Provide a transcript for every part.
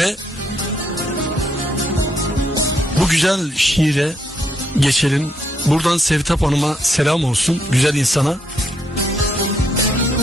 Ve bu güzel şiire geçelim. Buradan Sevtap Hanım'a selam olsun. Güzel insana.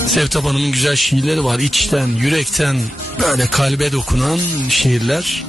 Sevtap Hanım'ın güzel şiirleri var. İçten, yürekten böyle kalbe dokunan şiirler.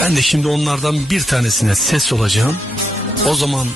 Ben de şimdi onlardan bir tanesine ses olacağım. O zaman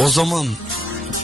o zaman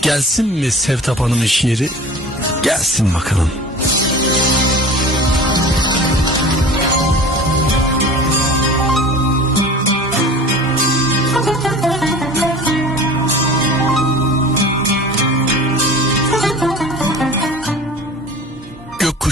gelsin mi Sevtap Hanım'ın şiiri? Gelsin bakalım.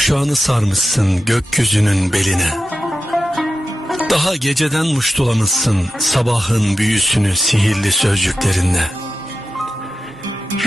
Gökkuşağını sarmışsın gökyüzünün beline. Daha geceden muştulamışsın sabahın büyüsünü sihirli sözcüklerinle.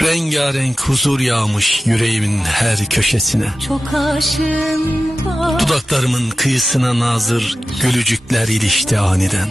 Rengarenk huzur yağmış yüreğimin her köşesine. Çok aşığım var Dudaklarımın kıyısına nazır gülücükler ilişti aniden.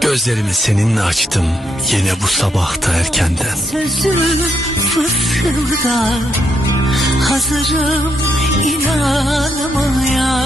Gözlerimi seninle açtım yine bu sabahta erkenden. Sözüm fısılda Hazırım inanmaya.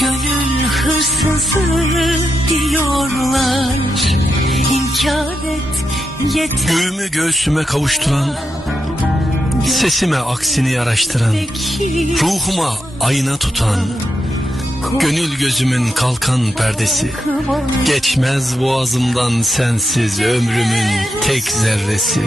Gönül hırsızı diyorlar. İnkar et yeter. Göğümü göğsüme kavuşturan, sesime aksini yaraştıran, ruhuma ayna tutan, gönül gözümün kalkan perdesi. Geçmez boğazımdan sensiz ömrümün tek zerresi.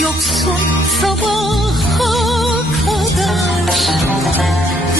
Yoksun sabaha kadar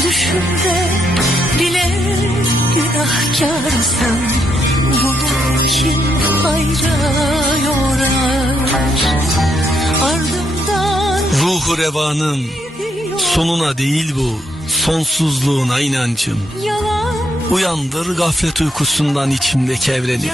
Düşümde bile günahkarsın Bunu kim hayra yorar Ardımdan Ruhu revanım, sonuna değil bu, sonsuzluğuna inancım. Uyandır gaflet uykusundan içimdeki evreni.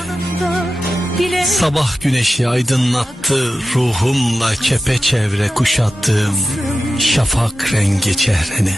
Sabah güneşi aydınlattı ruhumla çepeçevre kuşattığım şafak rengi çehreni.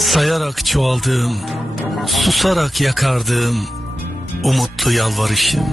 Sayarak çoğaldığım, susarak yakardığım umutlu yalvarışım.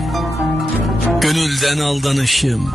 Gönülden aldanışım.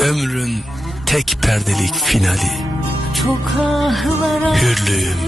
Ömrün tek perdelik finali. Hürlüğüm,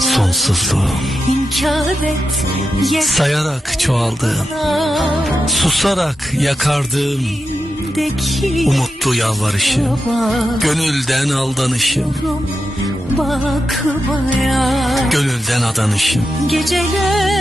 sonsuzluğum. Sayarak çoğaldığım, susarak yakardığım umutlu yalvarışım. Gönülden aldanışım, gönülden adanışım.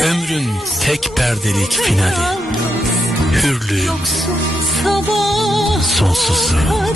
Ömrün tek perdelik finali. Hürlüğüm, Sonsuzluğum.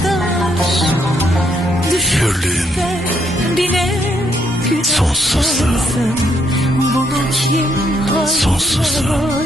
hürlüğüm, Sonsuzluğum. Sonsuzluğum.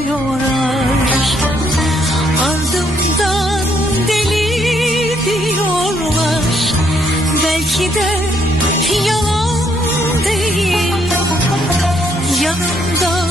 Belki de yalan değil. Yanımda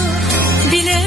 bile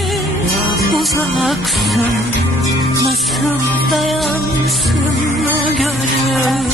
uzaksın Nasıl dayansın gönül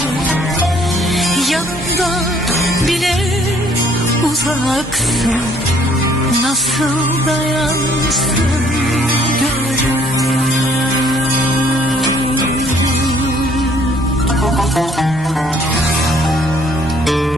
Yanımda bile uzaksın Nasıl dayansın